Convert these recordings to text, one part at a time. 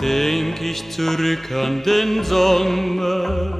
denk ich zurück an den Sommer,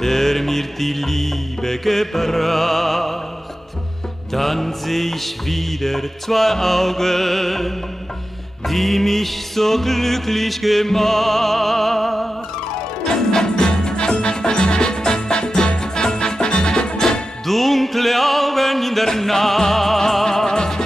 der mir die Liebe gebracht. Dann seh ich wieder zwei Augen, die mich so glücklich gemacht. Dunkle Augen in der Nacht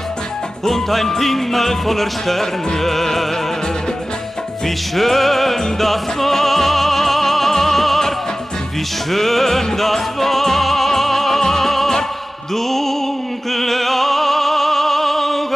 und ein Himmel voller Sterne wie schön das war, wie schön das war, dunkle Augen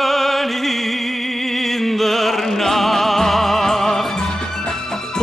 in der Nacht.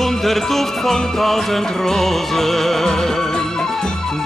Und der Duft von tausend Rosen,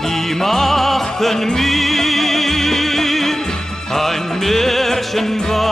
die machten mir ein Märchen wahr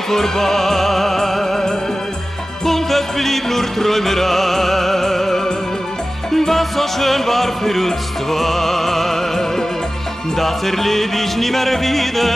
Vorbei und es blieb nur Träumerei. Was so schön war für uns zwei, das erlebe ich nie mehr wieder.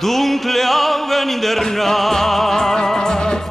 Dunkle Augen in der Nacht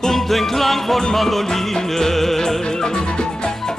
und den Klang von Mandoline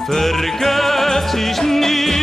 vergess ich nie,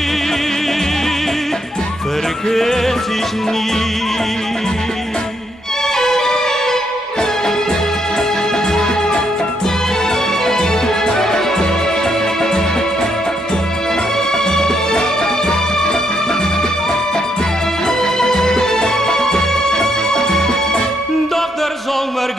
vergess ich nie.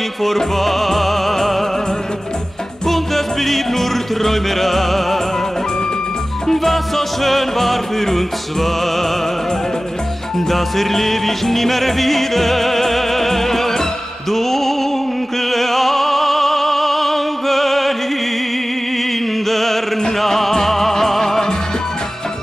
Ging vorbei und es blieb nur Träumerei. Was so schön war für uns zwei, das erlebe ich nie mehr wieder. Dunkle Augen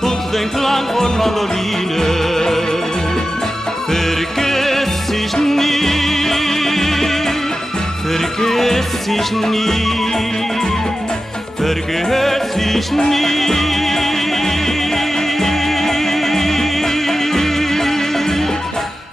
und den Klang von Mandoline vergess ich nie, vergess ich nie.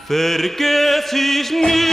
Vergess ich nie.